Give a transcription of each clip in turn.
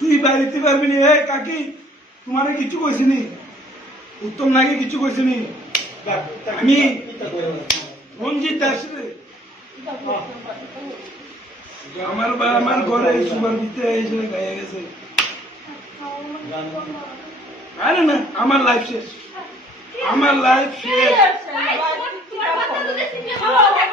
তুই বাড়িতে পারবি নি? কাকি, তোমারে কিছু কইছিনি উত্তম নাকি কিছু কইছিনি আমি রঞ্জিত আমার বা, আমার ঘরে এসে গেছে। আরে না, আমার লাইফ শেষ। আমার লাইফ শেষ।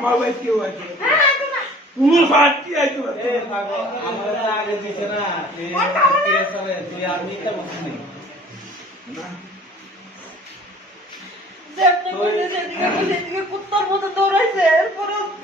আমার ভাই কেউ ফাটি আইতে আমার আগে দিছে না। তুই আমি তো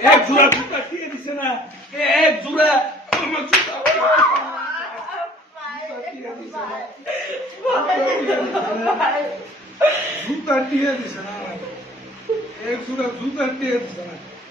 এক জোড়া জুতা দিয়ে দিছে না? এক জোড়া আমার জুতা জুতা। দিয়ে দিছে না? এক জোড়া জুতা দিয়ে দিছে না?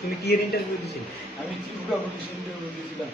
তুমি কি এর ইন্টারভিউ দিছিলে? আমি ত্রিপুরা পুলিশ ইন্টারভিউ দিয়েছিলাম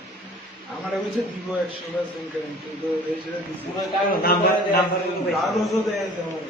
আমার হচ্ছে দিব একশো পার্সেন্ট কিন্তু এই সেটা দিচ্ছি পুরো কাগজ নাম্বার নাম্বার কাগজও আমার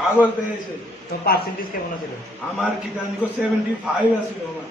কাগজ দেয়ছে তো পার্সেন্টেজ কেমন আছে আমার কি জানি সেভেন্টি ফাইভ আছিল আমার।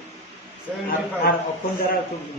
সেভেন্টি আর ফাইভ অপন যারা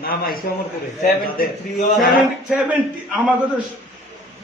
নাম আইসো আমার করে? সেভেন্টি সেভেন্টি আমাকে তো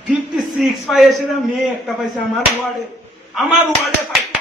ফিফটি সিক্স পাই এসে না মেয়ে একটা পাইছে আমার ওয়ার্ডে। আমার ওয়ার্ডে পাইছে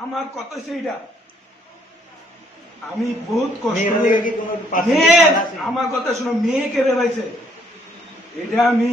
আমার কত সেইটা আমি বহুত কষ্ট আমার কথা শোনো মেয়ে কেড়ে পাইছে এটা আমি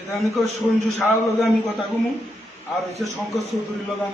এটা আমি সঞ্জু সাহার লগে আমি কথা কমু। আর হচ্ছে শঙ্কর চৌধুরীর লগে আমি